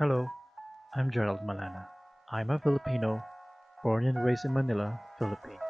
Hello, I'm Gerald Malana. I'm a Filipino, born and raised in Manila, Philippines.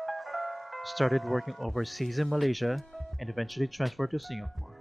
Started working overseas in Malaysia and eventually transferred to Singapore.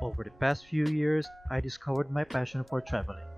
Over the past few years, I discovered my passion for traveling.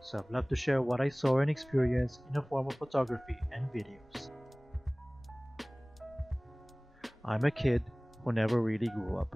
So I'd love to share what I saw and experienced in the form of photography and videos. I'm a kid who never really grew up.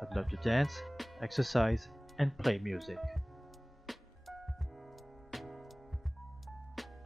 I'd love to dance, exercise, and play music.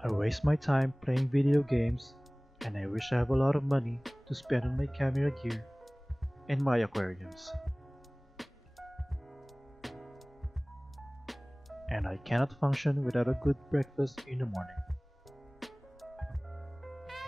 I waste my time playing video games and I wish I have a lot of money to spend on my camera gear and my aquariums. And I cannot function without a good breakfast in the morning.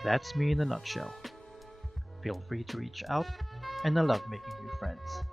That's me in a nutshell. Feel free to reach out, and I love making new friends.